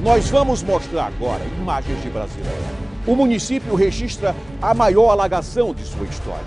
Nós vamos mostrar agora imagens de Brasileira. O município registra a maior alagação de sua história.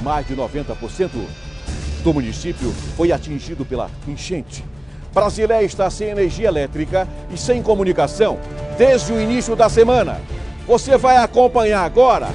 Mais de 90% do município foi atingido pela enchente. Brasileia está sem energia elétrica e sem comunicação desde o início da semana. Você vai acompanhar agora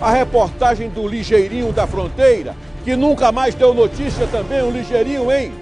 a reportagem do Ligeirinho da Fronteira, que nunca mais deu notícia também, o Ligeirinho, hein?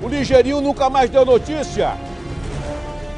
O Ligeirinho nunca mais deu notícia.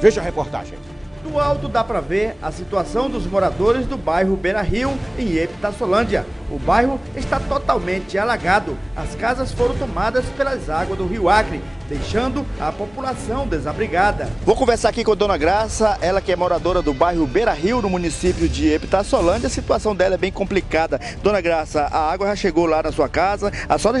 Veja a reportagem. Do alto dá para ver a situação dos moradores do bairro Beira Rio, em Epitaçolândia. O bairro está totalmente alagado. As casas foram tomadas pelas águas do rio Acre, deixando a população desabrigada. Vou conversar aqui com a dona Graça, ela que é moradora do bairro Beira Rio, no município de Epitaçolândia. A situação dela é bem complicada. Dona Graça, a água já chegou lá na sua casa, a senhora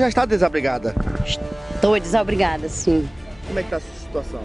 já está desabrigada? Estou desabrigada, sim. Como é que está a sua situação?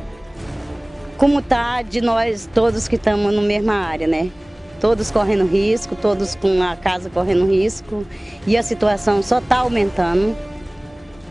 como tá de nós todos que estamos na mesma área, né? Todos correndo risco, todos com a casa correndo risco e a situação só está aumentando,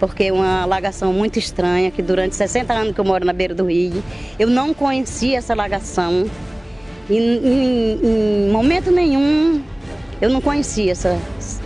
porque é uma alagação muito estranha, que durante 60 anos que eu moro na beira do rio, eu não conhecia essa alagação. E em, em momento nenhum eu não conhecia essa,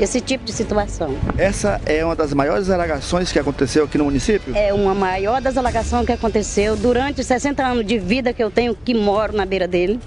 esse tipo de situação. Essa é uma das maiores alagações que aconteceu aqui no município? É uma maior das alagações que aconteceu durante 60 anos de vida que eu tenho, que moro na beira dele,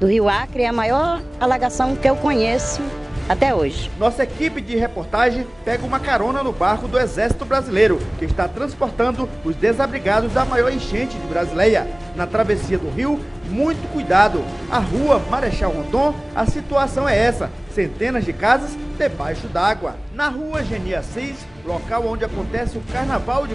do Rio Acre, é a maior alagação que eu conheço até hoje. Nossa equipe de reportagem pega uma carona no barco do Exército Brasileiro, que está transportando os desabrigados da maior enchente de Brasileia. Na travessia do rio, muito cuidado. A rua Marechal Rondon, a situação é essa: centenas de casas debaixo d'água. Na rua Genia 6, local onde acontece o Carnaval de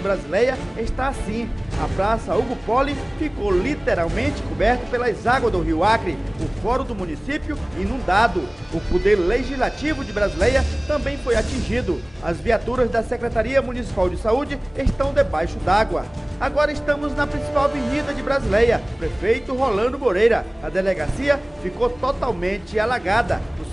Brasileia, está assim. A Praça Hugo Poli ficou literalmente coberta pelas águas do Rio Acre, o fórum do município inundado. O Poder Legislativo de Brasileia também foi atingido. As viaturas da Secretaria Municipal de Saúde estão debaixo d'água. Agora estamos na principal avenida de Brasileia, prefeito Rolando Moreira. A delegacia ficou totalmente alagada. Os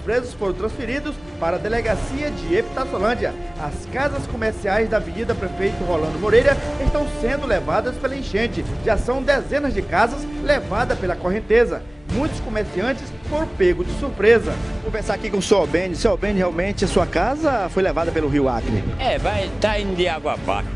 presos foram transferidos para a delegacia de Epitaçolândia. As casas comerciais da Avenida Prefeito Rolando Moreira estão sendo levadas pela enchente. Já são dezenas de casas levadas pela correnteza muitos comerciantes foram pegos de surpresa. Vou conversar aqui com o senhor Beni. Senhor Beni, realmente a sua casa foi levada pelo rio Acre? É, vai, tá indo de água abaixo.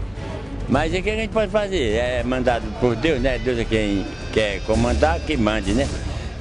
Mas o que a gente pode fazer? É mandado por Deus, né? Deus é quem quer comandar, que mande, né?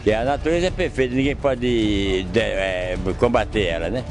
Que a natureza é perfeita, ninguém pode de, é, combater ela, né?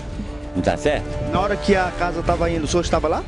Não tá certo? Na hora que a casa estava indo, o senhor estava lá?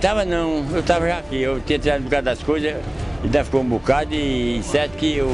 Tava não, eu estava já aqui. Eu tinha tirado um bocado das coisas, ainda ficou um bocado e certo que eu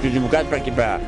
fiz um bocado para aqui, para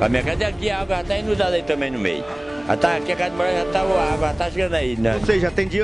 a minha casa. E aqui a água está inundada aí também no meio. Já tá, aqui a casa de morar já tá tá chegando aí, né? Ou seja, atendi,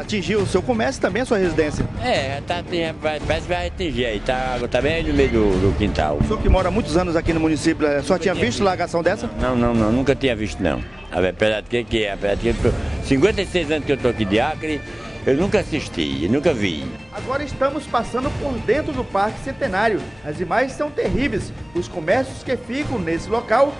atingiu o seu comércio também a sua residência? É, tá, parece que vai atingir aí, tá, tá bem aí no meio do, do quintal. O senhor que mora muitos anos aqui no município, eh, só tinha, tinha visto, visto lagação dessa? Não, não, não, nunca tinha visto não. Apesar de que, que apesar de que 56 anos que eu tô aqui de Acre, eu nunca assisti, eu nunca vi. Agora estamos passando por dentro do Parque Centenário. As imagens são terríveis. Os comércios que ficam nesse local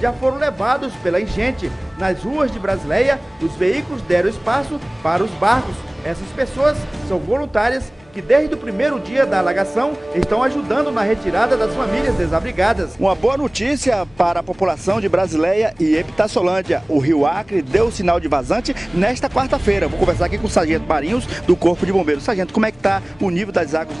já foram levados pela enchente. Nas ruas de Brasileia, os veículos deram espaço para os barcos. Essas pessoas são voluntárias que desde o primeiro dia da alagação estão ajudando na retirada das famílias desabrigadas. Uma boa notícia para a população de Brasileia e Epitaçolândia. O Rio Acre deu sinal de vazante nesta quarta-feira. Vou conversar aqui com o Sargento Marinhos do Corpo de Bombeiros. Sargento, como é que está o nível das águas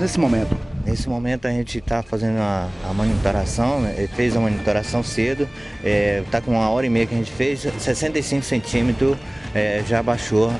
nesse momento? Nesse momento a gente está fazendo a, a monitoração, né? fez a monitoração cedo, está é, tá com uma hora e meia que a gente fez, 65 centímetros é, já baixou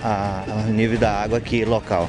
o nível da água aqui local.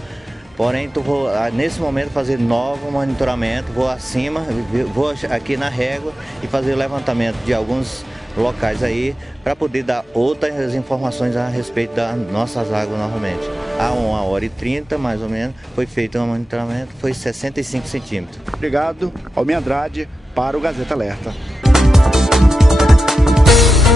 Porém, tu vou nesse momento fazer novo monitoramento, vou acima, vou aqui na régua e fazer o levantamento de alguns locais aí para poder dar outras informações a respeito das nossas águas novamente. Há uma hora e trinta, mais ou menos, foi feito um monitoramento, foi 65 centímetros. Obrigado, Almir Andrade, para o Gazeta Alerta.